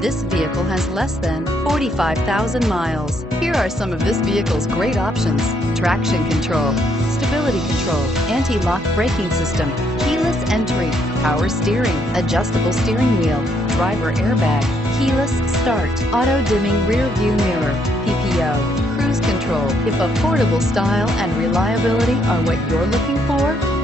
This vehicle has less than 45,000 miles. Here are some of this vehicle's great options. Traction control, stability control, anti-lock braking system, keyless entry, power steering, adjustable steering wheel, driver airbag, keyless start, auto dimming rear view mirror, PPO, cruise control. If affordable style and reliability are what you're looking for,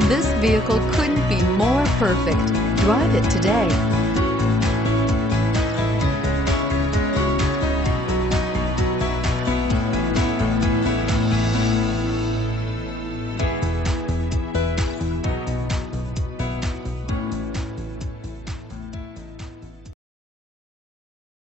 this vehicle couldn't be more perfect. Drive it today.